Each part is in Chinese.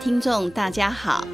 听众大家好，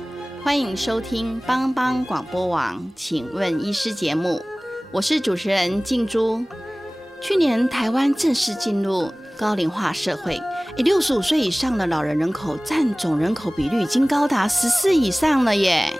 欢迎收听帮帮广播网，请问医师节目，我是主持人静珠。去年台湾正式进入高龄化社会，诶，六十五岁以上的老人人口占总人口比率已经高达十四以上了耶。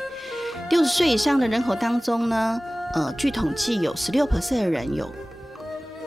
六十岁以上的人口当中呢，呃，据统计有十六 percent 的人有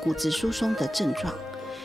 骨质疏松的症状，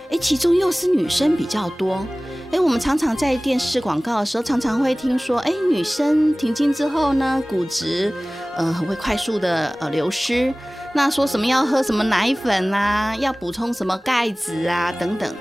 诶，其中又是女生比较多。哎，我们常常在电视广告的时候，常常会听说，哎，女生停经之后呢，骨质，呃，很会快速的呃流失。那说什么要喝什么奶粉啊，要补充什么钙质啊等等。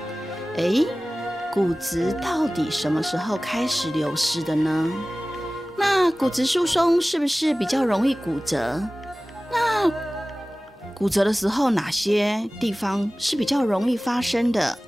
哎，骨质到底什么时候开始流失的呢？那骨质疏松是不是比较容易骨折？那骨折的时候哪些地方是比较容易发生的？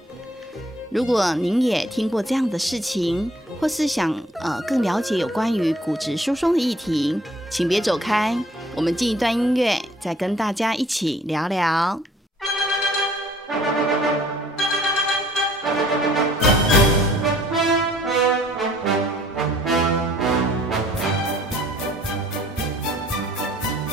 如果您也听过这样的事情，或是想呃更了解有关于骨质疏松的议题，请别走开，我们进一段音乐，再跟大家一起聊聊。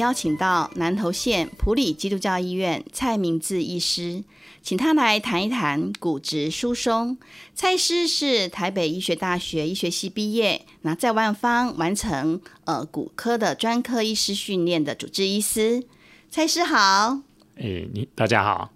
邀请到南投县普里基督教医院蔡明志医师，请他来谈一谈骨质疏松。蔡医师是台北医学大学医学系毕业，那在万方完成呃骨科的专科医师训练的主治医师。蔡医师好，哎，你大家好。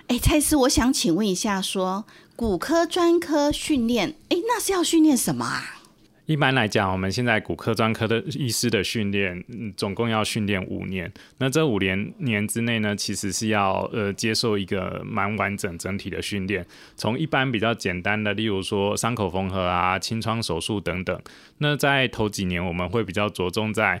哎，蔡医师，我想请问一下，说骨科专科训练，哎，那是要训练什么啊？一般来讲，我们现在骨科专科的医师的训练，总共要训练五年。那这五年年之内呢，其实是要呃接受一个蛮完整整体的训练。从一般比较简单的，例如说伤口缝合啊、清创手术等等。那在头几年，我们会比较着重在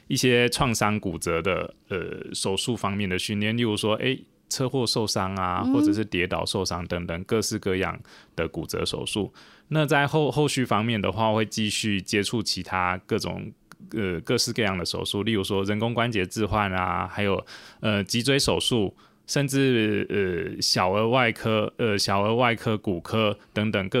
一些创伤骨折的呃手术方面的训练，例如说，诶。车祸受伤啊，或者是跌倒受伤等等各式各样的骨折手术。那在后后续方面的话，会继续接触其他各种呃各式各样的手术，例如说人工关节置换啊，还有呃脊椎手术，甚至呃小儿外科、呃小儿外科骨科等等各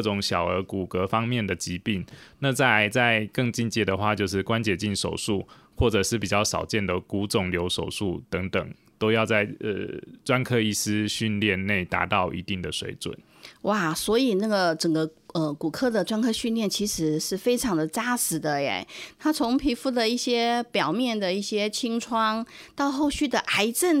种小儿骨骼方面的疾病。那在在更进阶的话，就是关节镜手术，或者是比较少见的骨肿瘤手术等等。都要在呃专科医师训练内达到一定的水准。哇，所以那个整个呃骨科的专科训练其实是非常的扎实的耶。它从皮肤的一些表面的一些清创，到后续的癌症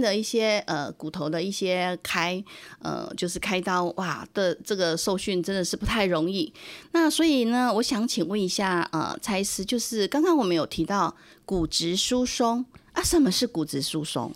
的一些呃骨头的一些开呃就是开刀哇的这个受训真的是不太容易。那所以呢，我想请问一下呃蔡医师，就是刚刚我们有提到骨质疏松啊，什么是骨质疏松？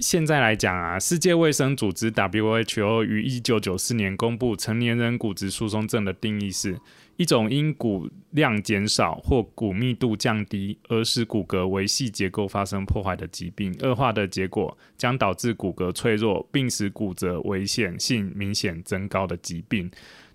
现在来讲啊，世界卫生组织 WHO 于一九九四年公布成年人骨质疏松症的定义是一种因骨量减少或骨密度降低而使骨骼维系结构发生破坏的疾病，恶化的结果将导致骨骼脆弱，并使骨折危险性明显增高的疾病。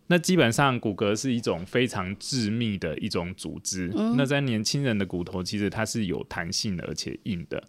那基本上骨骼是一种非常致密的一种组织。那在年轻人的骨头其实它是有弹性的，而且硬的。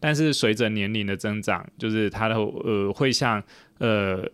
但是随着年龄的增长，就是它的呃会像呃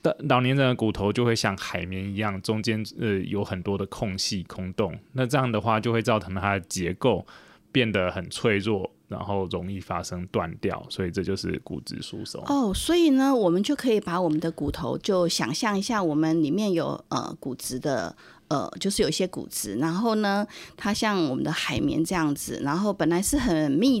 的老年人的骨头就会像海绵一样，中间呃有很多的空隙空洞。那这样的话就会造成它的结构变得很脆弱，然后容易发生断掉，所以这就是骨质疏松。哦，所以呢，我们就可以把我们的骨头就想象一下，我们里面有呃骨质的。呃，就是有一些骨质，然后呢，它像我们的海绵这样子，然后本来是很密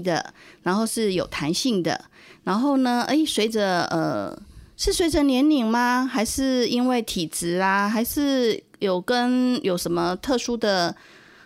的，然后是有弹性的，然后呢，哎，随着呃，是随着年龄吗？还是因为体质啊？还是有跟有什么特殊的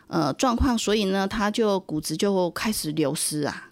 呃状况，所以呢，它就骨质就开始流失啊？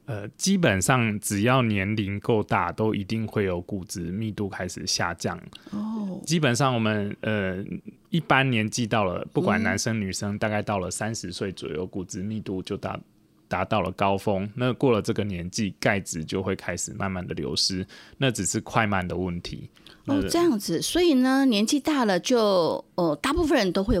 呃，基本上只要年龄够大，都一定会有骨质密度开始下降。哦，基本上我们呃一般年纪到了，不管男生女生，大概到了三十岁左右，骨质密度就达达到了高峰。那过了这个年纪，钙质就会开始慢慢的流失，那只是快慢的问题。哦，这样子，所以呢，年纪大了就呃，大部分人都会有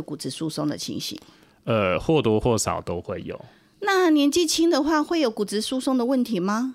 骨质疏松的情形。呃，或多或少都会有。那年纪轻的话，会有骨质疏松的问题吗？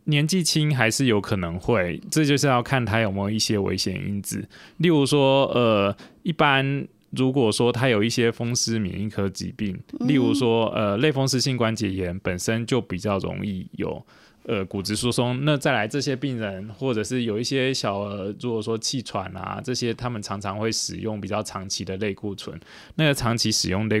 年纪轻还是有可能会，这就是要看他有没有一些危险因子。例如说，呃，一般如果说他有一些风湿免疫科疾病，例如说，呃，类风湿性关节炎本身就比较容易有。呃，骨质疏松，那再来这些病人，或者是有一些小儿，如果说气喘啊，这些他们常常会使用比较长期的类固醇，那个长期使用类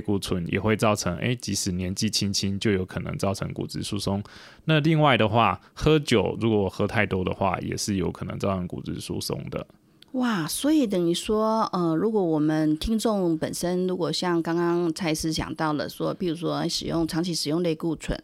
固醇也会造成，哎，即使年纪轻轻就有可能造成骨质疏松。那另外的话，喝酒如果喝太多的话，也是有可能造成骨质疏松的。哇，所以等于说，呃，如果我们听众本身如果像刚刚蔡司讲到了说，比如说使用长期使用类固醇。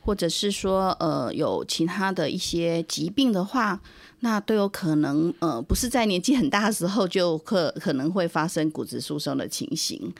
或者是说，呃，有其他的一些疾病的话，那都有可能，呃，不是在年纪很大的时候就可可能会发生骨质疏松的情形。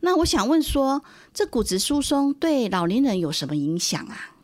那我想问说，这骨质疏松对老年人有什么影响啊？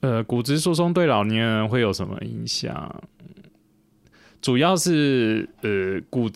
呃，骨质疏松对老年人会有什么影响？主要是呃骨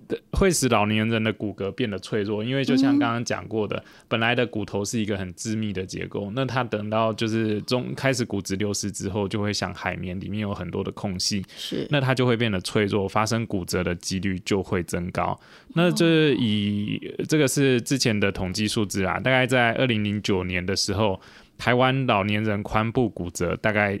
会使老年人的骨骼变得脆弱，因为就像刚刚讲过的，本来的骨头是一个很致密的结构，那它等到就是中开始骨质流失之后，就会像海绵里面有很多的空隙，是那它就会变得脆弱，发生骨折的几率就会增高。那这以这个是之前的统计数字啊，大概在二零零九年的时候。台湾老年人髋部骨折大概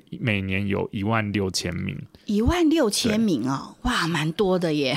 每年有一万六千名，一万六千名哦，哇，蛮多的耶！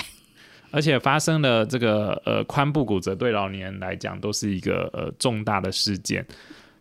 而且发生了这个呃髋部骨折，对老年人来讲都是一个呃重大的事件。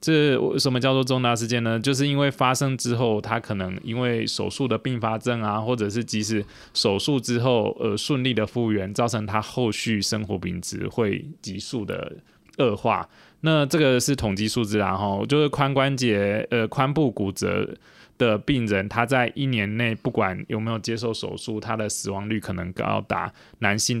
这什么叫做重大事件呢？就是因为发生之后，他可能因为手术的并发症啊，或者是即使手术之后呃顺利的复原，造成他后续生活品质会急速的恶化。那这个是统计数字，然后就是髋关节呃髋部骨折的病人，他在一年内不管有没有接受手术，他的死亡率可能高达男性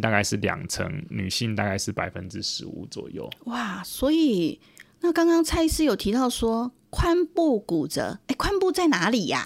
大概是两成，女性大概是百分之十五左右。哇，所以那刚刚蔡医师有提到说髋部骨折，哎，髋部在哪里呀？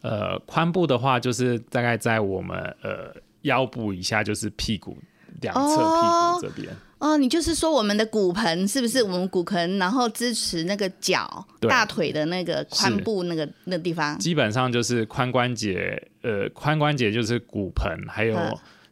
呃，髋部的话就是大概在我们呃腰部以下，就是屁股两侧屁股这边。哦，你就是说我们的骨盆是不是我们骨盆，然后支持那个脚、大腿的那个髋部那个那地方？基本上就是髋关节，呃，髋关节就是骨盆，还有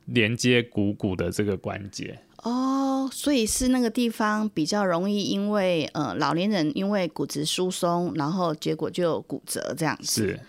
连接股骨的这个关节。哦，所以是那个地方比较容易，因为呃老年人因为骨质疏松，然后结果就骨折这样子。是，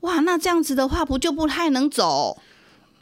哇，那这样子的话，不就不太能走？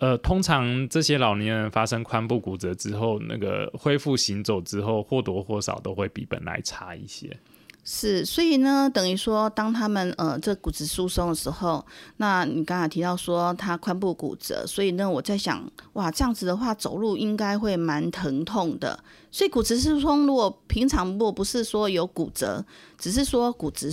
呃，通常这些老年人发生髋部骨折之后，那个恢复行走之后，或多或少都会比本来差一些。是，所以呢，等于说，当他们呃这骨质疏松的时候，那你刚才提到说他髋部骨折，所以呢，我在想，哇，这样子的话，走路应该会蛮疼痛的。所以骨质疏松，如果平常如果不是说有骨折，只是说骨质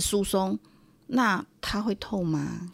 疏松，那他会痛吗？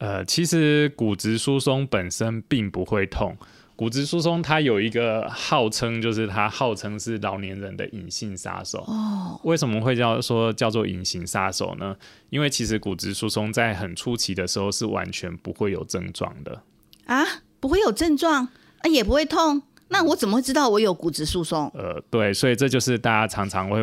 呃，其实骨质疏松本身并不会痛。骨质疏松它有一个号称，就是它号称是老年人的隐性杀手。哦，为什么会叫说叫做隐形杀手呢？因为其实骨质疏松在很初期的时候是完全不会有症状的。啊，不会有症状啊，也不会痛。那我怎么会知道我有骨质疏松？呃，对，所以这就是大家常常会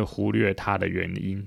忽略它的原因。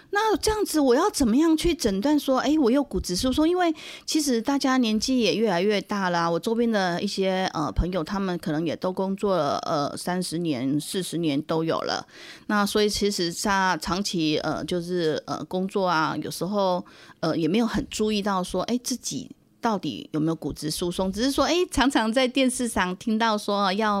那这样子，我要怎么样去诊断说，哎，我有骨质疏松？因为其实大家年纪也越来越大啦，我周边的一些呃朋友，他们可能也都工作了呃三十年、四十年都有了。那所以其实他长期呃就是呃工作啊，有时候呃也没有很注意到说，哎，自己到底有没有骨质疏松？只是说，哎，常常在电视上听到说要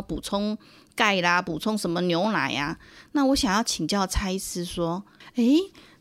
补充钙啦，补充什么牛奶呀。那我想要请教蔡医师说，哎。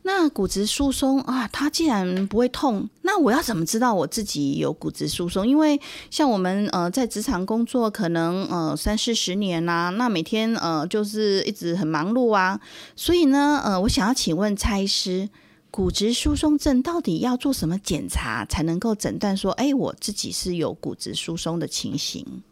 那骨质疏松啊，它既然不会痛，那我要怎么知道我自己有骨质疏松？因为像我们呃在职场工作，可能呃三四十年呐，那每天呃就是一直很忙碌啊，所以呢呃，我想要请问蔡医师，骨质疏松症到底要做什么检查才能够诊断说，哎，我自己是有骨质疏松的情形？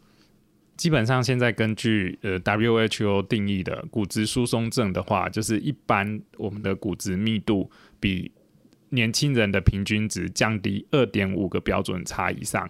基本上，现在根据呃 WHO 定义的骨质疏松症的话，就是一般我们的骨质密度比年轻人的平均值降低二点五个标准差以上，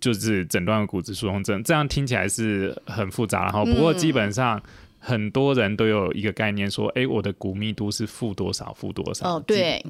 就是诊断骨质疏松症。这样听起来是很复杂，然后不过基本上很多人都有一个概念，说，哎，我的骨密度是负多少，负多少？哦，对，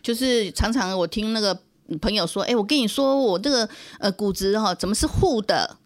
就是常常我听那个朋友说，哎，我跟你说，我这个呃骨质哈，怎么是负的？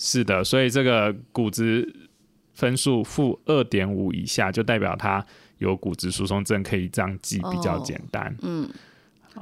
是的，所以这个骨质分数负二点五以下，就代表他有骨质疏松症，可以这样记比较简单。嗯，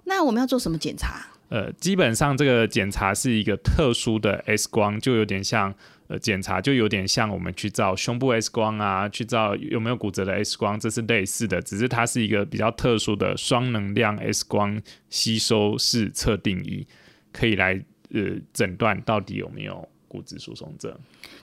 那我们要做什么检查？呃，基本上这个检查是一个特殊的 X 光，就有点像呃检查，就有点像我们去照胸部 X 光啊，去照有没有骨折的 X 光，这是类似的，只是它是一个比较特殊的双能量 X 光吸收式测定仪，可以来呃诊断到底有没有。骨质疏松症，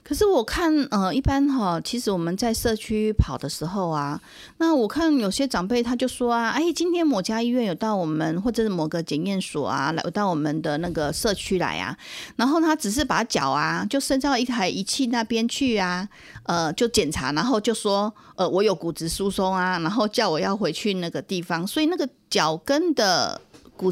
可是我看，呃，一般哈，其实我们在社区跑的时候啊，那我看有些长辈他就说啊，哎，今天某家医院有到我们，或者是某个检验所啊，来到我们的那个社区来啊，然后他只是把脚啊，就伸到一台仪器那边去啊，呃，就检查，然后就说，呃，我有骨质疏松啊，然后叫我要回去那个地方，所以那个脚跟的骨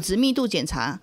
质密度检查。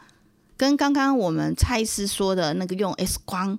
跟刚刚我们蔡司说的那个用 X 光，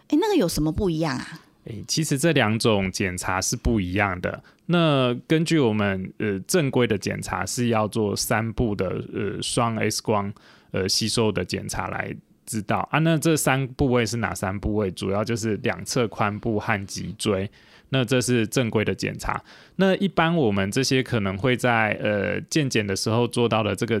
哎，那个有什么不一样啊？哎，其实这两种检查是不一样的。那根据我们呃正规的检查是要做三步的呃双 X 光呃吸收的检查来知道啊。那这三部位是哪三部位？主要就是两侧髋部和脊椎。那这是正规的检查。那一般我们这些可能会在呃健检的时候做到的这个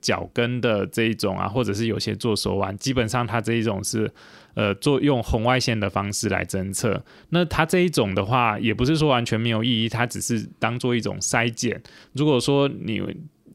脚跟的这一种啊，或者是有些做手腕，基本上它这一种是呃做用红外线的方式来侦测。那它这一种的话，也不是说完全没有意义，它只是当做一种筛检。如果说你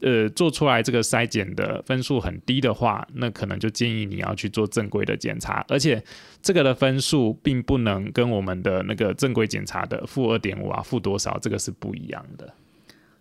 呃，做出来这个筛检的分数很低的话，那可能就建议你要去做正规的检查，而且这个的分数并不能跟我们的那个正规检查的负二点五啊、负多少，这个是不一样的。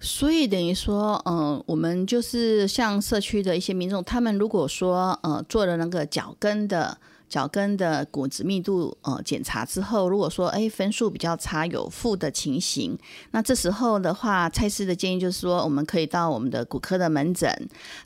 所以等于说，嗯，我们就是像社区的一些民众，他们如果说呃做了那个脚跟的。脚跟的骨质密度呃检查之后，如果说哎分数比较差，有负的情形，那这时候的话，蔡司的建议就是说，我们可以到我们的骨科的门诊，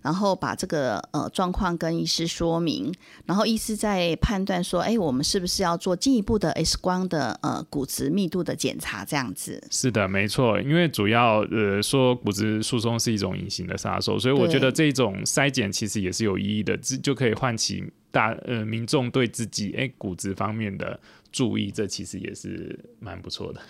然后把这个呃状况跟医师说明，然后医师再判断说，哎，我们是不是要做进一步的 X 光的呃骨质密度的检查这样子？是的，没错，因为主要呃说骨质疏松是一种隐形的杀手，所以我觉得这种筛检其实也是有意义的，就就可以唤起。大呃，民众对自己哎骨质方面的注意，这其实也是蛮不错的。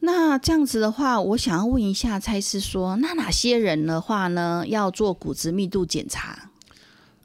那这样子的话，我想要问一下蔡司说，那哪些人的话呢，要做骨质密度检查？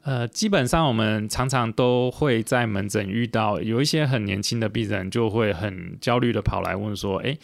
呃，基本上我们常常都会在门诊遇到有一些很年轻的病人，就会很焦虑的跑来问说，哎，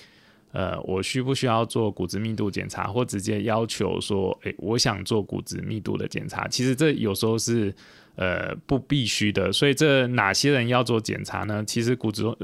呃，我需不需要做骨质密度检查，或直接要求说，哎，我想做骨质密度的检查。其实这有时候是。呃，不必须的，所以这哪些人要做检查呢？其实骨质中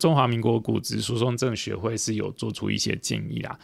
中华民国骨质疏松症学会是有做出一些建议啦。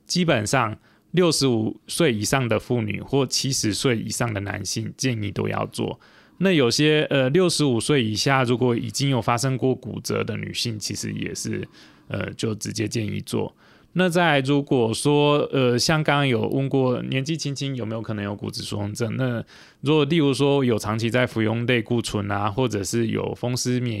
基本上六十五岁以上的妇女或七十岁以上的男性建议都要做。那有些呃六十五岁以下如果已经有发生过骨折的女性，其实也是呃就直接建议做。那在如果说，呃，像刚刚有问过年纪轻轻有没有可能有骨质疏松症？那如果例如说有长期在服用类固醇啊，或者是有风湿免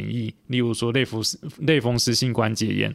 疫，例如说类风湿类风湿性关节炎，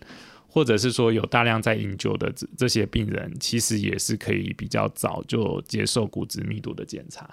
或者是说有大量在饮酒的这这些病人，其实也是可以比较早就接受骨质密度的检查。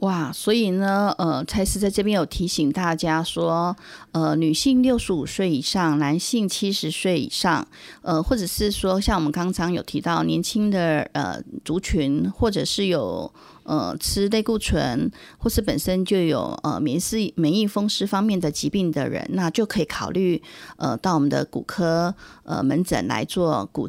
哇，所以呢，呃，蔡司在这边有提醒大家说，呃，女性六十五岁以上，男性七十岁以上，呃，或者是说像我们刚刚有提到年轻的呃族群，或者是有。呃，吃类固醇或是本身就有呃免疫免疫风湿方面的疾病的人，那就可以考虑呃到我们的骨科呃门诊来做骨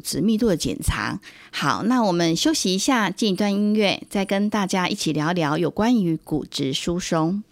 质密度的检查。好，那我们休息一下，进一段音乐，再跟大家一起聊聊有关于骨质疏松。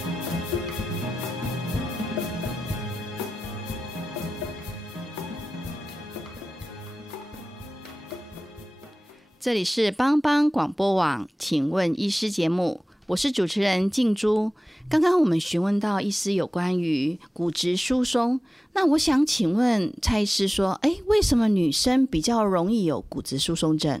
这里是帮帮广播网，请问医师节目，我是主持人静珠。刚刚我们询问到医师有关于骨质疏松，那我想请问蔡医师说，哎，为什么女生比较容易有骨质疏松症？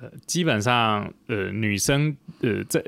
呃，基本上，呃，女生，呃，在。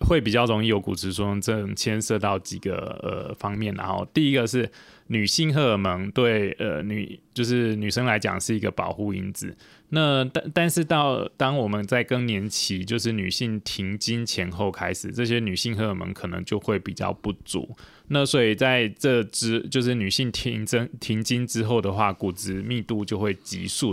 会比较容易有骨质疏松症，牵涉到几个呃方面。然后第一个是女性荷尔蒙对呃女就是女生来讲是一个保护因子。那但但是到当我们在更年期，就是女性停经前后开始，这些女性荷尔蒙可能就会比较不足。那所以在这之就是女性停经停经之后的话，骨质密度就会急速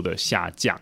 的下降。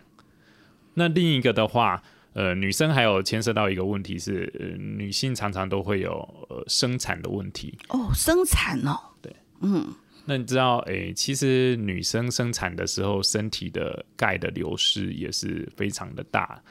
那另一个的话。呃，女生还有牵涉到一个问题是，呃，女性常常都会有呃生产的问题。哦，生产哦。对，嗯，那你知道，哎，其实女生生产的时候，身体的钙的流失也是非常的大。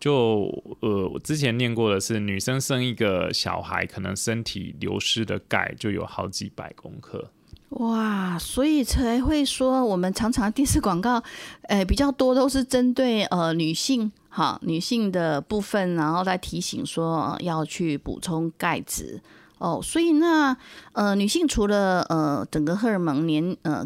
就呃，我之前念过的是，女生生一个小孩，可能身体流失的钙就有好几百公克。哇，所以才会说我们常常电视广告，呃，比较多都是针对呃女性哈女性的部分，然后来提醒说要去补充钙质哦。所以那呃女性除了呃整个荷尔蒙年呃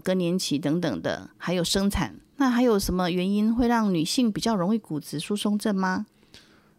更年期等等的，还有生产，那还有什么原因会让女性比较容易骨质疏松症吗？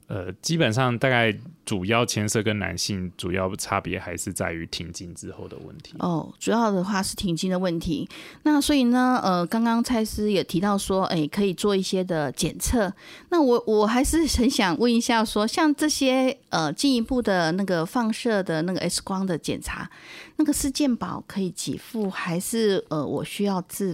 呃，基本上大概主要牵涉跟男性主要差别还是在于停经之后的问题。哦，主要的话是停经的问题。那所以呢，呃，刚刚蔡司也提到说，哎，可以做一些的检测。那我我还是很想问一下，说像这些呃进一步的那个放射的那个 X 光的检查，那个是健保可以给付，还是呃我需要自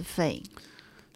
费？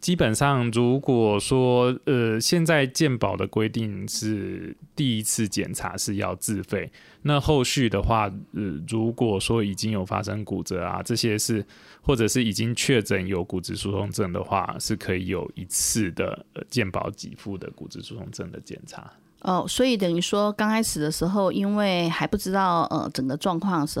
基本上，如果说呃，现在健保的规定是第一次检查是要自费，那后续的话，呃，如果说已经有发生骨折啊，这些是或者是已经确诊有骨质疏松症的话，是可以有一次的健保给付的骨质疏松症的检查。哦，所以等于说刚开始的时候，因为还不知道呃整个状况的时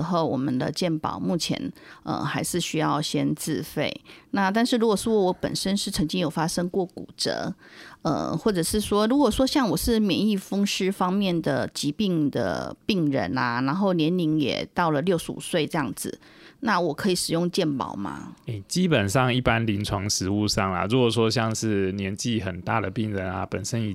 候，我们的健保目前呃还是需要先自费。那但是如果说我本身是曾经有发生过骨折，呃，或者是说如果说像我是免疫风湿方面的疾病的病人啊，然后年龄也到了六十五岁这样子。那我可以使用健保吗？诶，基本上一般临床实务上啦，如果说像是年纪很大的病人啊，本身已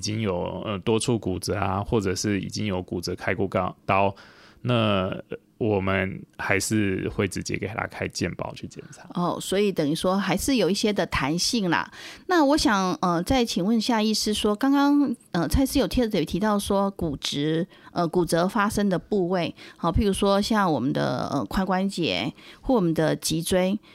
经有呃多处骨折啊，或者是已经有骨折开过高刀，那。我们还是会直接给他开健保去检查哦，所以等于说还是有一些的弹性啦。那我想呃，再请问一下医师说，刚刚呃蔡司有贴有提到说骨质呃骨折发生的部位，好，譬如说像我们的呃髋关节或我们的脊椎，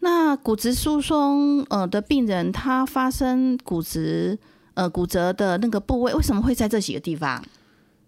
那骨质疏松呃的病人，他发生骨质呃骨折的那个部位，为什么会在这几个地方？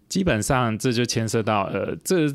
基本上这就牵涉到呃这。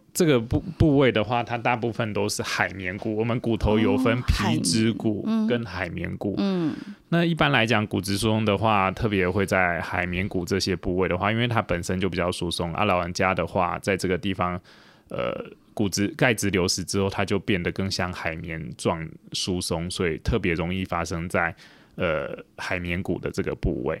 这个部部位的话，它大部分都是海绵骨。我们骨头有分皮质骨跟海绵骨。嗯，那一般来讲，骨质疏松的话，特别会在海绵骨这些部位的话，因为它本身就比较疏松。啊，老人家的话，在这个地方，呃，骨质钙质流失之后，它就变得更像海绵状疏松，所以特别容易发生在呃海绵骨的这个部位。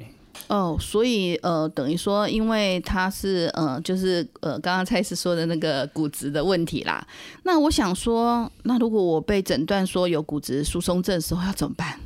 哦，所以呃，等于说，因为他是呃，就是呃，刚刚蔡司说的那个骨质的问题啦。那我想说，那如果我被诊断说有骨质疏松症的时候，要怎么办？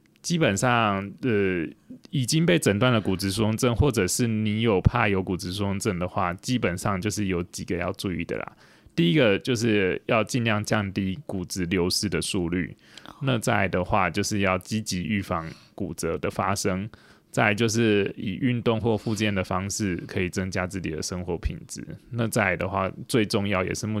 基本上，呃，已经被诊断了骨质疏松症，或者是你有怕有骨质疏松症的话，基本上就是有几个要注意的啦。第一个就是要尽量降低骨质流失的速率，那再的话就是要积极预防骨折的发生。再就是以运动或复健的方式，可以增加自己的生活品质。那再的话，最重要也是目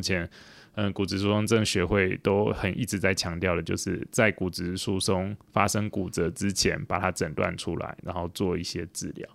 前，嗯，骨质疏松症学会都很一直在强调的，就是在骨质疏松发生骨折之前，把它诊断出来，然后做一些治疗。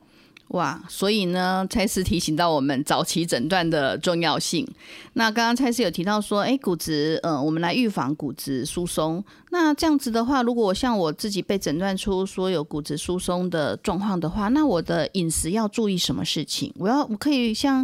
哇，所以呢，蔡司提醒到我们早期诊断的重要性。那刚刚蔡司有提到说，哎，骨质，呃，我们来预防骨质疏松。那这样子的话，如果像我自己被诊断出说有骨质疏松的状况的话，那我的饮食要注意什么事情？我要我可以像，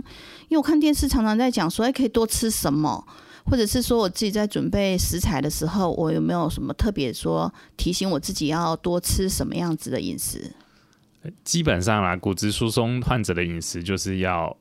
因为我看电视常常在讲说，哎，可以多吃什么，或者是说我自己在准备食材的时候，我有没有什么特别说提醒我自己要多吃什么样子的饮食？基本上啦，骨质疏松患者的饮食就是要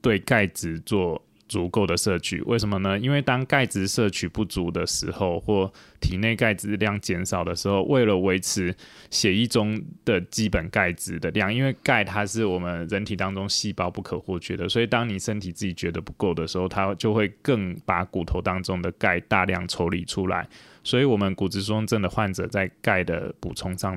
对钙质做足够的摄取。为什么呢？因为当钙质摄取不足的时候，或体内钙质量减少的时候，为了维持血液中的基本钙质的量，因为钙它是我们人体当中细胞不可或缺的，所以当你身体自己觉得不够的时候，它就会更把骨头当中的钙大量抽离出来。所以，我们骨质疏松症的患者在钙的补充上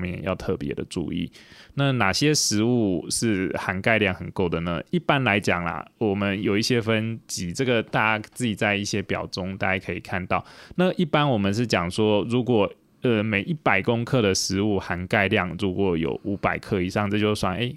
面要特别的注意。那哪些食物是含钙量很够的呢？一般来讲啦，我们有一些分级，这个大家自己在一些表中大家可以看到。那一般我们是讲说，如果呃每一百公克的食物含钙量如果有五百克以上，这就算诶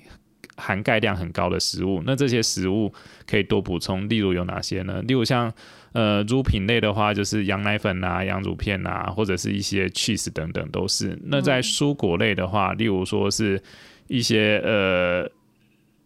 含钙量很高的食物。那这些食物可以多补充，例如有哪些呢？例如像。呃，乳品类的话，就是羊奶粉啊、羊乳片啊，或者是一些 cheese 等等都是。那在蔬果类的话，例如说是一些呃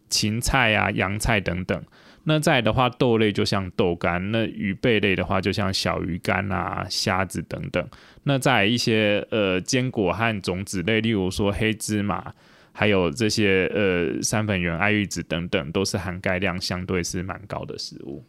芹菜啊、洋菜等等。那再的话，豆类就像豆干，那鱼贝类的话就像小鱼干啊、虾子等等。那在一些呃坚果和种子类，例如说黑芝麻，还有这些呃三粉圆、爱玉子等等，都是含钙量相对是蛮高的食物。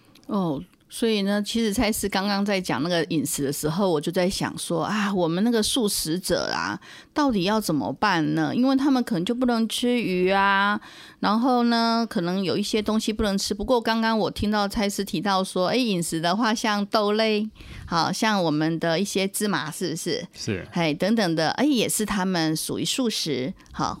哦。所以呢，其实蔡司刚刚在讲那个饮食的时候，我就在想说啊，我们那个素食者啊，到底要怎么办呢？因为他们可能就不能吃鱼啊，然后呢，可能有一些东西不能吃。不过刚刚我听到蔡司提到说，哎，饮食的话，像豆类，好像我们的一些芝麻，是不是？是。哎，等等的，哎，也是他们属于素食，好，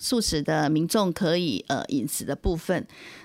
素食的民众可以呃饮食的部分。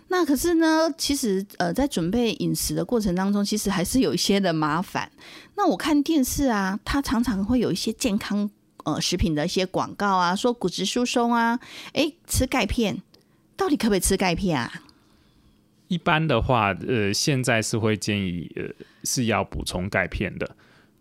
那可是呢，其实呃，在准备饮食的过程当中，其实还是有一些的麻烦。那我看电视啊，它常常会有一些健康呃食品的一些广告啊，说骨质疏松啊，哎，吃钙片，到底可不可以吃钙片啊？一般的话，呃，现在是会建议呃是要补充钙片的。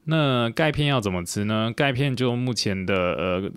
那钙片要怎么吃呢？钙片就目前的呃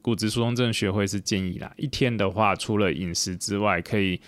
骨质疏松症学会是建议啦，一天的话，除了饮食之外，可以。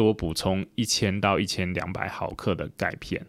多补充一千到一千两百毫克的钙片，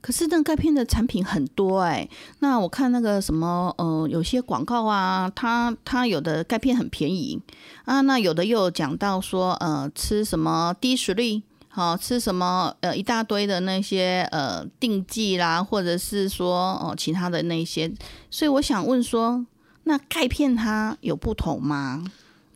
可是那钙片的产品很多哎。那我看那个什么呃，有些广告啊，它它有的钙片很便宜啊，那有的又讲到说呃，吃什么低水率，好吃什么呃一大堆的那些呃定剂啦，或者是说哦其他的那些，所以我想问说，那钙片它有不同吗？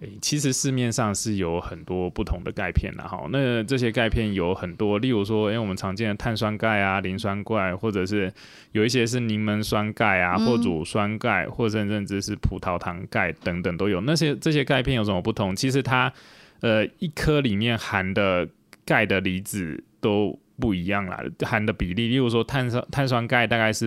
诶，其实市面上是有很多不同的钙片的哈。那这些钙片有很多，例如说，因为我们常见的碳酸钙啊、磷酸钙，或者是有一些是柠檬酸钙啊，或乳酸钙，或者甚至是葡萄糖钙等等都有。那些这些钙片有什么不同？其实它呃一颗里面含的钙的离子都不一样啦，含的比例，例如说碳酸碳酸钙大概是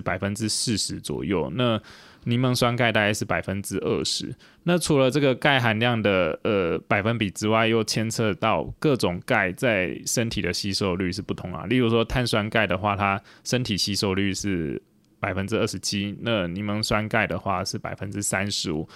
百分之四十左右，那柠檬酸钙大概是百分之二十，那除了这个钙含量的呃百分比之外，又牵扯到各种钙在身体的吸收率是不同啊。例如说碳酸钙的话，它身体吸收率是百分之二十七，那柠檬酸钙的话是百分之三十五。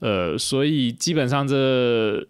呃，所以基本上这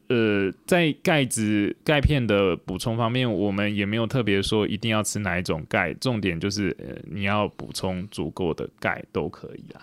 呃在钙质钙片的补充方面，我们也没有特别说一定要吃哪一种钙，重点就是呃你要补充足够的钙都可以啦。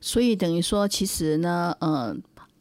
所以等于说，其实呢，呃，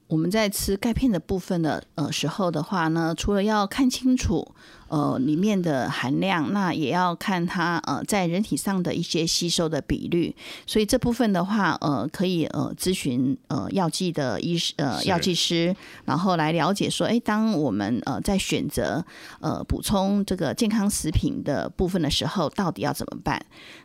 我们在吃钙片的部分的呃时候的话呢，除了要看清楚。呃，里面的含量，那也要看它呃在人体上的一些吸收的比率，所以这部分的话，呃，可以呃咨询呃药剂的医师呃药剂师，然后来了解说，哎，当我们呃在选择呃补充这个健康食品的部分的时候，到底要怎么办？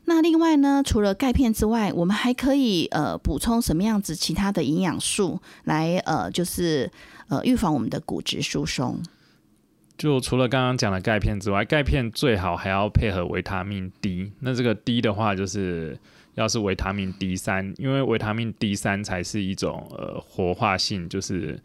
那另外呢，除了钙片之外，我们还可以呃补充什么样子其他的营养素来呃就是呃预防我们的骨质疏松。就除了刚刚讲的钙片之外，钙片最好还要配合维他命 D。那这个 D 的话，就是要是维他命 D 三，因为维他命 D 三才是一种呃活化性，就是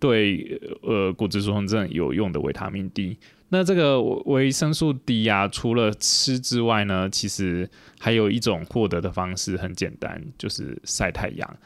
对呃骨质疏松症有用的维他命 D。那这个维生素 D 啊，除了吃之外呢，其实还有一种获得的方式很简单，就是晒太阳。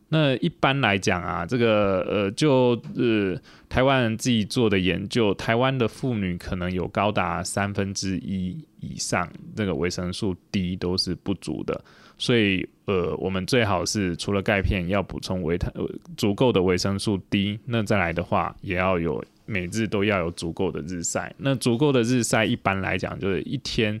那一般来讲啊，这个呃，就呃，台湾人自己做的研究，台湾的妇女可能有高达三分之一以上，这个维生素 D 都是不足的，所以呃，我们最好是除了钙片，要补充维他足够的维生素 D。那再来的话，也要有每日都要有足够的日晒。那足够的日晒，一般来讲就是一天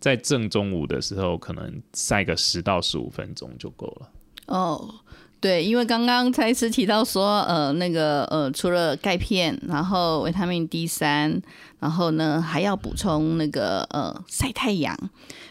在正中午的时候，可能晒个十到十五分钟就够了。哦。对，因为刚刚蔡医师提到说，呃，那个呃，除了钙片，然后维他命 D 三，然后呢还要补充那个呃晒太阳。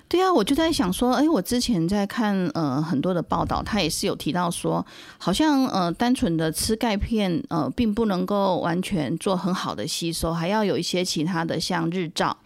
对啊，我就在想说，哎，我之前在看呃很多的报道，他也是有提到说，好像呃单纯的吃钙片呃并不能够完全做很好的吸收，还要有一些其他的像日照。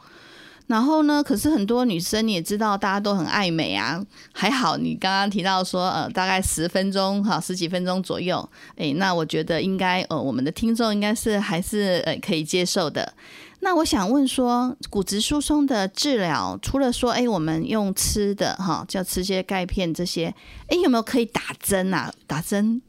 然后呢？可是很多女生你也知道，大家都很爱美啊。还好你刚刚提到说，呃，大概十分钟哈，十几分钟左右。诶，那我觉得应该，呃，我们的听众应该是还是呃可以接受的。那我想问说，骨质疏松的治疗，除了说，哎，我们用吃的哈，就吃些钙片这些，哎，有没有可以打针啊？打针？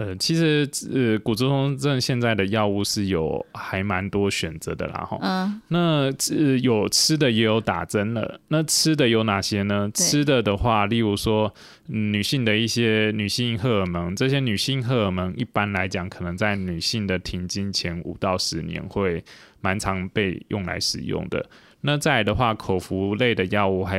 呃，其实呃，骨质疏松症现在的药物是有还蛮多选择的啦，哈。嗯，那呃有吃的也有打针了。那吃的有哪些呢？吃的的话，例如说、嗯女性的一些女性荷尔蒙，这些女性荷尔蒙一般来讲，可能在女性的停经前五到十年会蛮常被用来使用的。那再来的话，口服类的药物，还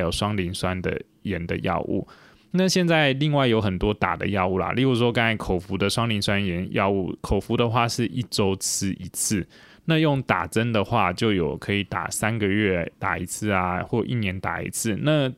有双磷酸的盐的药物。那现在另外有很多打的药物啦，例如说刚才口服的双磷酸盐药物，口服的话是一周吃一次，那用打针的话就有可以打三个月打一次啊，或一年打一次。那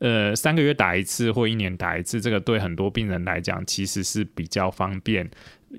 呃三个月打一次或一年打一次，这个对很多病人来讲其实是比较方便，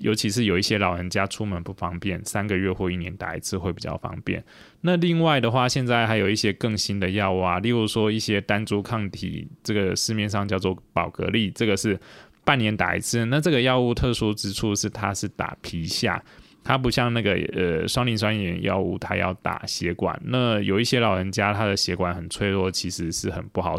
尤其是有一些老人家出门不方便，三个月或一年打一次会比较方便。那另外的话，现在还有一些更新的药物啊，例如说一些单株抗体，这个市面上叫做宝格丽，这个是半年打一次。那这个药物特殊之处是它是打皮下，它不像那个呃双磷酸盐药物，它要打血管。那有一些老人家他的血管很脆弱，其实是很不好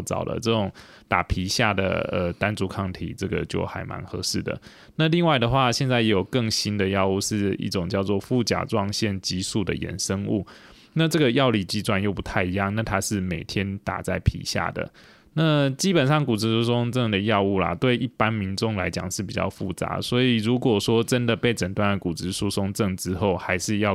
找的。这种打皮下的呃单株抗体，这个就还蛮合适的。那另外的话，现在也有更新的药物，是一种叫做副甲状腺激素的衍生物。那这个药理机转又不太一样，那它是每天打在皮下的。那基本上骨质疏松症的药物啦，对一般民众来讲是比较复杂，所以如果说真的被诊断了骨质疏松症之后，还是要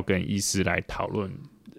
跟医师来讨论，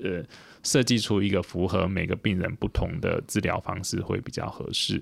呃，设计出一个符合每个病人不同的治疗方式会比较合适。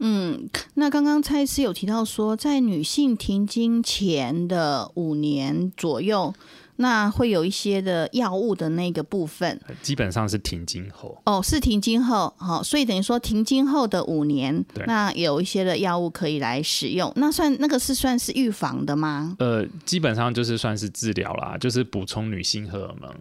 嗯，那刚刚蔡医师有提到说，在女性停经前的五年左右，那会有一些的药物的那个部分。呃基本上是停经后。哦，是停经后，好、所以等于说停经后的五年，那有一些的药物可以来使用，那算那个是算是预防的吗？呃，基本上就是算是治疗啦，就是补充女性荷尔蒙。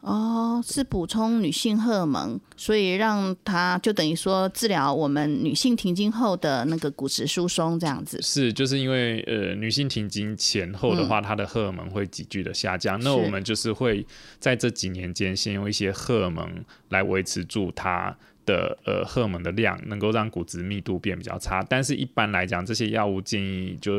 哦，是补充女性荷尔蒙，所以让它就等于说治疗我们女性停经后的那个骨质疏松这样子。是，就是因为呃，女性停经前后的话，她的荷尔蒙会急剧的下降。那是我们就是会在这几年间，先用一些荷尔蒙来维持住它的呃荷尔蒙的量，能够让骨质密度变比较差。但是一般来讲，这些药物建议就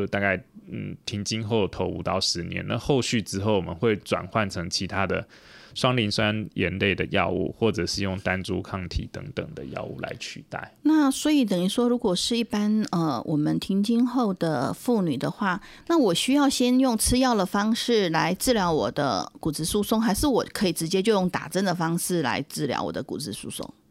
是大概嗯停经后头五到十年，那后续之后我们会转换成其他的。双磷酸盐类的药物，或者是用单株抗体等等的药物来取代。那所以等于说，如果是一般呃我们停经后的妇女的话，那我需要先用吃药的方式来治疗我的骨质疏松，还是我可以直接就用打针的方式来治疗我的骨质疏松？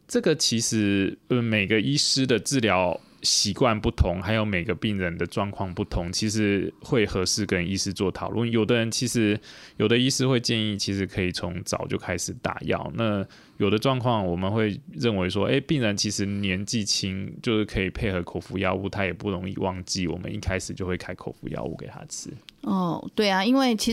这个其实呃每个医师的治疗习惯不同，还有每个病人的状况不同，其实会合适跟医师做讨论。有的人其实有的医师会建议，其实可以从早就开始打药。那有的状况我们会认为说，诶，病人其实年纪轻，就是可以配合口服药物，他也不容易忘记。我们一开始就会开口服药物给他吃。哦，对啊，因为其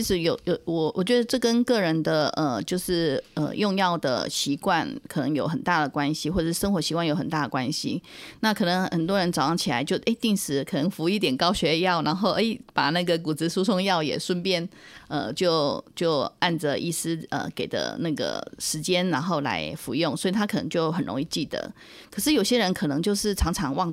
实有有我我觉得这跟个人的呃就是呃用药的习惯可能有很大的关系，或者生活习惯有很大的关系。那可能很多人早上起来就哎定时可能服一点高血压药，然后哎把那个骨质疏松药也顺便呃就就按着医师呃给的那个时间，然后来服用，所以他可能就很容易记得。可是有些人可能就是常常忘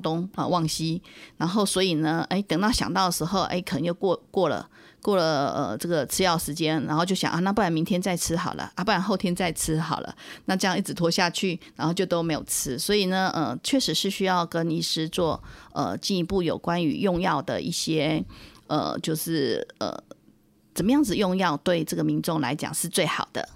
东啊、忘西，然后所以呢，哎，等到想到的时候，哎，可能又过过了。过了呃这个吃药时间，然后就想啊，那不然明天再吃好了，啊，不然后天再吃好了，那这样一直拖下去，然后就都没有吃。所以呢，呃，确实是需要跟医师做呃进一步有关于用药的一些呃，就是呃怎么样子用药对这个民众来讲是最好的。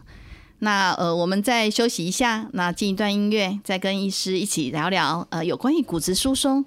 那呃，我们再休息一下，那进一段音乐，再跟医师一起聊聊呃有关于骨质疏松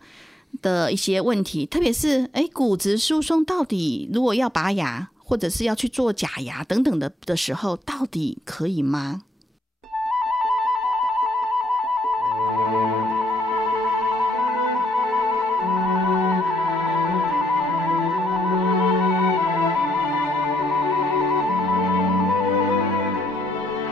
的一些问题，特别是哎，骨质疏松到底如果要拔牙，或者是要去做假牙等等的的时候，到底可以吗？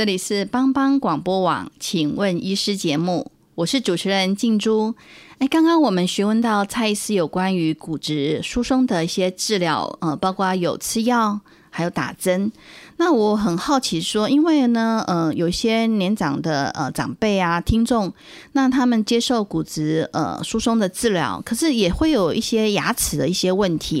这里是帮帮广播网，请问医师节目，我是主持人静珠。哎，刚刚我们询问到蔡医师有关于骨质疏松的一些治疗，呃，包括有吃药，还有打针。那我很好奇说，因为呢，呃，有些年长的呃长辈啊听众，那他们接受骨质呃疏松的治疗，可是也会有一些牙齿的一些问题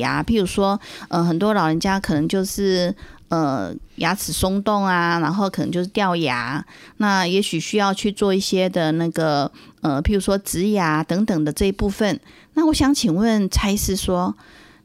啊，譬如说，呃，很多老人家可能就是呃牙齿松动啊，然后可能就是掉牙，那也许需要去做一些的那个呃，譬如说植牙等等的这一部分。那我想请问蔡医师说，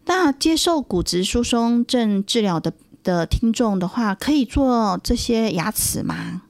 那接受骨质疏松症治疗的？的听众的话，可以做这些牙齿吗？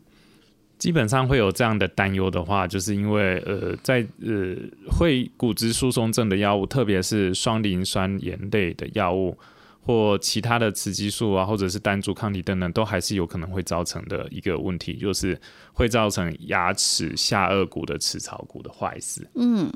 基本上会有这样的担忧的话，就是因为呃，在呃会骨质疏松症的药物，特别是双磷酸盐类的药物或其他的雌激素啊，或者是单株抗体等等，都还是有可能会造成的一个问题，就是会造成牙齿下颚骨的齿槽骨的坏死。嗯。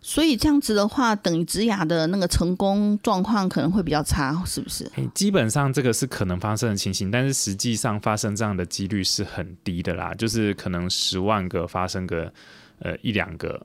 所以这样子的话，等于植牙的那个成功状况可能会比较差，是不是？基本上这个是可能发生的情形，但是实际上发生这样的几率是很低的啦，就是可能十万个发生个呃一两个，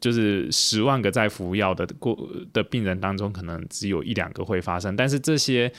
就是十万个在服药的过的病人当中，可能只有一两个会发生。但是这些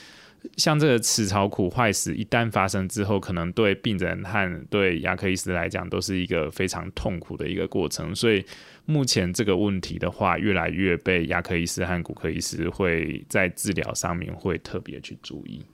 像这个齿槽骨坏死，一旦发生之后，可能对病人和对牙科医师来讲，都是一个非常痛苦的一个过程，所以。目前这个问题的话，越来越被牙科医师和骨科医师会在治疗上面会特别去注意。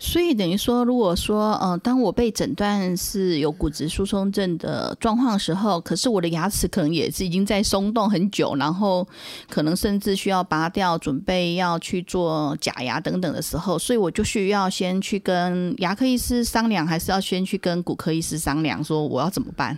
所以等于说，如果说呃，当我被诊断是有骨质疏松症的状况的时候，可是我的牙齿可能也是已经在松动很久，然后可能甚至需要拔掉，准备要去做假牙等等的时候，所以我就需要先去跟牙科医师商量，还是要先去跟骨科医师商量，说我要怎么办？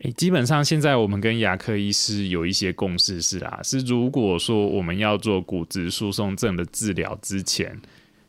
诶，基本上现在我们跟牙科医师有一些共识是啊，是如果说我们要做骨质疏松症的治疗之前，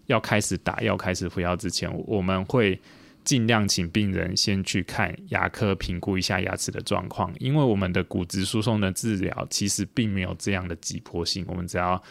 要开始打药、开始服药之前，我们会尽量请病人先去看牙科评估一下牙齿的状况，因为我们的骨质疏松的治疗其实并没有这样的急迫性，我们只要。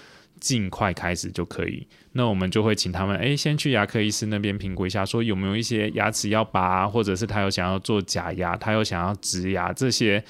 尽快开始就可以，那我们就会请他们，哎，先去牙科医师那边评估一下，说有没有一些牙齿要拔，或者是他有想要做假牙，他有想要植牙，这些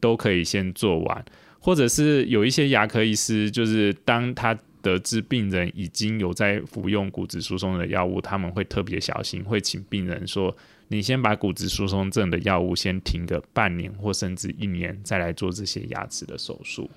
都可以先做完，或者是有一些牙科医师，就是当他得知病人已经有在服用骨质疏松的药物，他们会特别小心，会请病人说，你先把骨质疏松症的药物先停个半年或甚至一年，再来做这些牙齿的手术。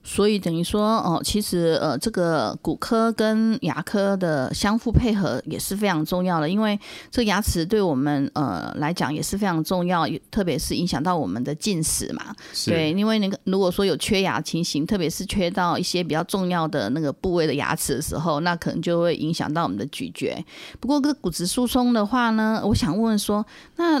所以等于说，哦，其实呃，这个骨科跟牙科的相互配合也是非常重要的，因为这牙齿对我们呃来讲也是非常重要，特别是影响到我们的进食嘛。对，因为那个如果说有缺牙情形，特别是缺到一些比较重要的那个部位的牙齿的时候，那可能就会影响到我们的咀嚼。不过，个骨质疏松的话呢，我想问说，那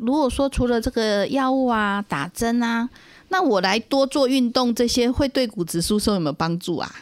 如果说除了这个药物啊、打针啊。那我来多做运动，这些会对骨质疏松有没有帮助啊？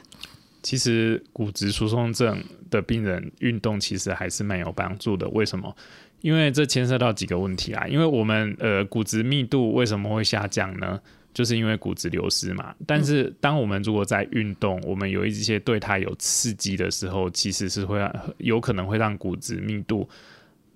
其实骨质疏松症的病人运动其实还是蛮有帮助的。为什么？因为这牵涉到几个问题啊。因为我们呃骨质密度为什么会下降呢？就是因为骨质流失嘛。但是当我们如果在运动，我们有一些对它有刺激的时候，其实是会有可能会让骨质密度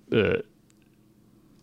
呃。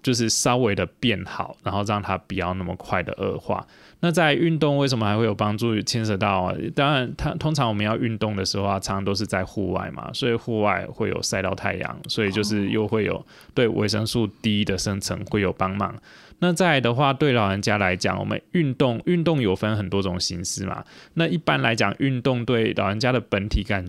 就是稍微的变好，然后让它不要那么快的恶化。那在运动为什么还会有帮助？牵涉到当然，它通常我们要运动的时候啊，常常都是在户外嘛，所以户外会有晒到太阳，所以就是又会有对维生素 D 的生成会有帮忙。那再的话，对老人家来讲，我们运动运动有分很多种形式嘛。那一般来讲，运动对老人家的本体感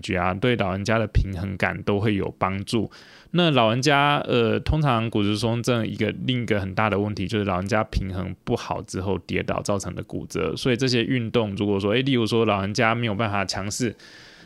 觉啊，对老人家的平衡感都会有帮助。那老人家，呃，通常骨质疏松症一个另一个很大的问题就是老人家平衡不好之后跌倒造成的骨折，所以这些运动，如果说，诶，例如说老人家没有办法强势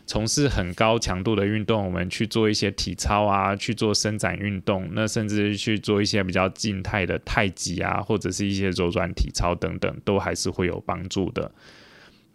从事很高强度的运动，我们去做一些体操啊，去做伸展运动，那甚至去做一些比较静态的太极啊，或者是一些柔软体操等等，都还是会有帮助的。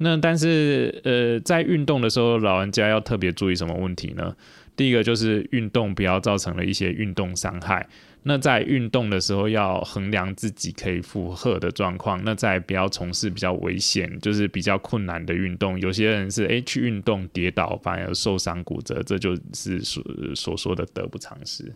那但是，呃，在运动的时候，老人家要特别注意什么问题呢？第一个就是运动不要造成了一些运动伤害。那在运动的时候要衡量自己可以负荷的状况，那在不要从事比较危险，就是比较困难的运动。有些人是诶去运动跌倒反而受伤骨折，这就是所所说的得不偿失。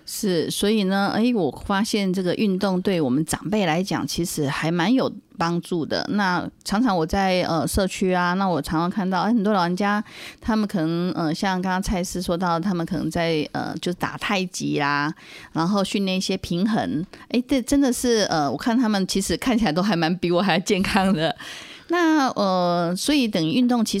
是，所以呢，哎，我发现这个运动对我们长辈来讲，其实还蛮有帮助的。那常常我在呃社区啊，那我常常看到，哎，很多老人家，他们可能呃，像刚刚蔡司说到，他们可能在呃，就打太极啦，然后训练一些平衡。哎，这真的是呃，我看他们其实看起来都还蛮比我还健康的。那呃，所以等于运动其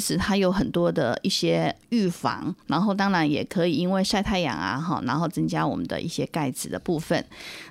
实它有很多的一些预防，然后当然也可以因为晒太阳啊哈，然后增加我们的一些钙质的部分。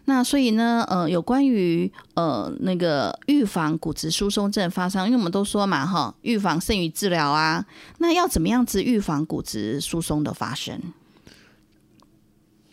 那所以呢，呃，有关于呃那个预防骨质疏松症发生，因为我们都说嘛哈，预防胜于治疗啊。那要怎么样子预防骨质疏松的发生？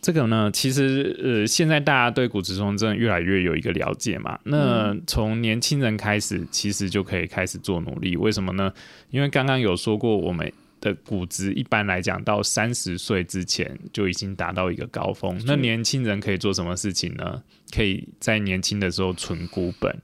这个呢，其实呃，现在大家对骨质疏松症越来越有一个了解嘛。那从年轻人开始，其实就可以开始做努力。为什么呢？因为刚刚有说过，我们的骨质一般来讲到三十岁之前就已经达到一个高峰。那年轻人可以做什么事情呢？可以在年轻的时候存股本。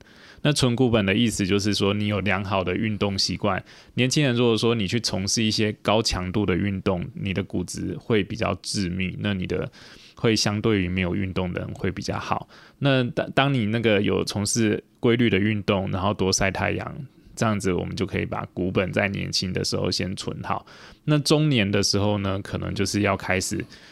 那存骨本的意思就是说，你有良好的运动习惯。年轻人如果说你去从事一些高强度的运动，你的骨质会比较致密。那你的会相对于没有运动的人会比较好。那当当你那个有从事规律的运动，然后多晒太阳，这样子我们就可以把骨本在年轻的时候先存好。那中年的时候呢，可能就是要开始。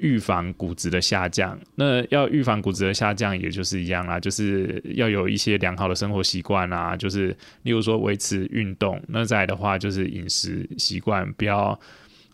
预防骨质的下降，那要预防骨质的下降，也就是一样啦，就是要有一些良好的生活习惯啊，就是例如说维持运动，那再的话就是饮食习惯，不要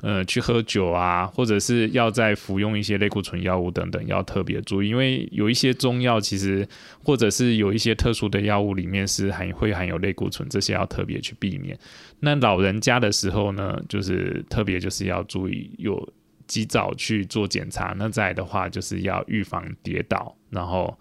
呃去喝酒啊，或者是要在服用一些类固醇药物等等，要特别注意，因为有一些中药其实或者是有一些特殊的药物里面是含会含有类固醇，这些要特别去避免。那老人家的时候呢，就是特别就是要注意有。及早去做检查，那再的话就是要预防跌倒，然后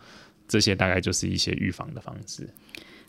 这些大概就是一些预防的方式。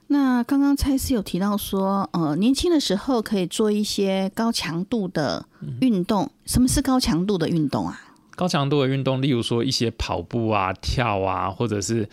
那刚刚蔡司有提到说，呃，年轻的时候可以做一些高强度的运动。什么是高强度的运动啊？高强度的运动，例如说一些跑步啊、跳啊，或者是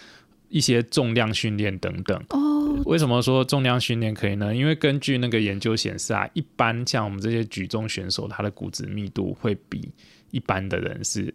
一些重量训练等等。哦，为什么说重量训练可以呢？因为根据那个研究显示啊，一般像我们这些举重选手，他的骨质密度会比一般的人是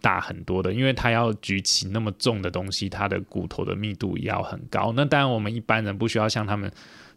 大很多的，因为他要举起那么重的东西，他的骨头的密度也要很高。那当然，我们一般人不需要像他们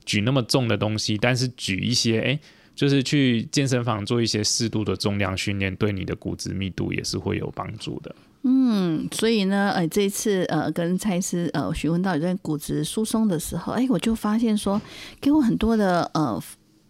举那么重的东西，但是举一些，哎，就是去健身房做一些适度的重量训练，对你的骨质密度也是会有帮助的。嗯，所以呢，呃，这一次呃跟蔡司呃询问到有在骨质疏松的时候，哎，我就发现说，给我很多的呃。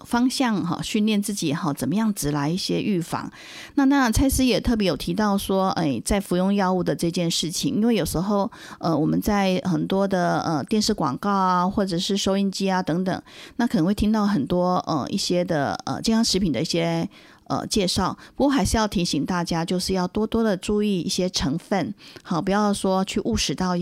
方向哈，训练自己哈，怎么样子来一些预防？那那，蔡司也特别有提到说，哎，在服用药物的这件事情，因为有时候呃，我们在很多的呃电视广告啊，或者是收音机啊等等，那可能会听到很多呃一些的呃健康食品的一些。呃，介绍。不过还是要提醒大家，就是要多多的注意一些成分，好，不要说去误食到一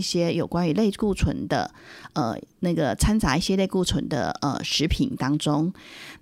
些有关于类固醇的，呃，那个掺杂一些类固醇的呃食品当中。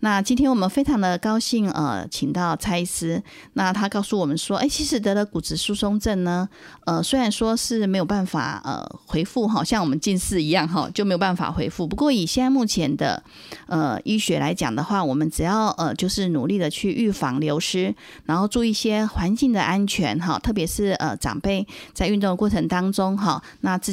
那今天我们非常的高兴，呃，请到蔡医师，那他告诉我们说，哎，其实得了骨质疏松症呢，呃，虽然说是没有办法呃回复，好像我们近视一样哈，就没有办法回复。不过以现在目前的呃医学来讲的话，我们只要呃就是努力的去预防。流失，然后注意一些环境的安全哈，特别是呃长辈在运动的过程当中哈，那自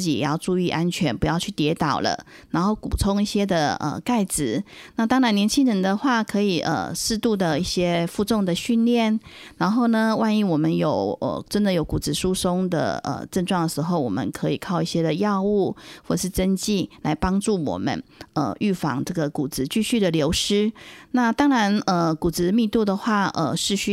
己也要注意安全，不要去跌倒了。然后补充一些的呃钙质。那当然年轻人的话，可以呃适度的一些负重的训练。然后呢，万一我们有呃真的有骨质疏松的呃症状的时候，我们可以靠一些的药物或是针剂来帮助我们呃预防这个骨质继续的流失。那当然呃骨质密度的话。呃，是需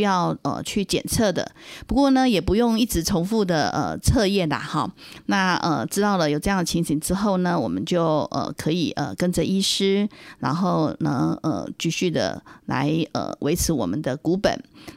要呃去检测的，不过呢，也不用一直重复的呃测验啦，哈。那呃知道了有这样的情形之后呢，我们就呃可以呃跟着医师，然后呢呃继续的来呃维持我们的骨本。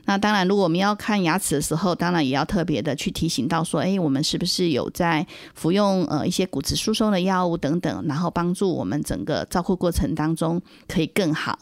那当然，如果我们要看牙齿的时候，当然也要特别的去提醒到说，哎，我们是不是有在服用呃一些骨质疏松的药物等等，然后帮助我们整个照顾过程当中可以更好。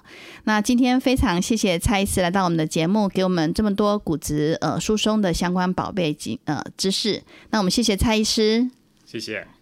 那今天非常谢谢蔡医师来到我们的节目，给我们这么多骨质呃疏松的相关宝贝及呃知识。那我们谢谢蔡医师，谢谢。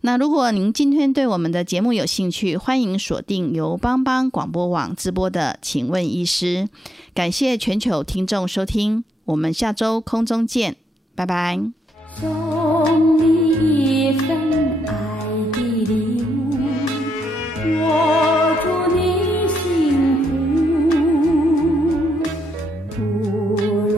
那如果您今天对我们的节目有兴趣，欢迎锁定由帮帮广播网直播的《请问医师》。感谢全球听众收听，我们下周空中见，拜拜。送你一份爱